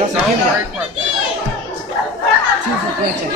Give me Very Give Choose a question.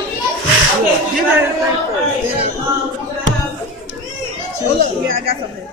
Give her oh, look. Yeah, I got something.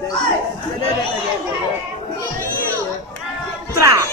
Stop.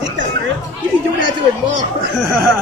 Get do hurt. You be doing that to his mom.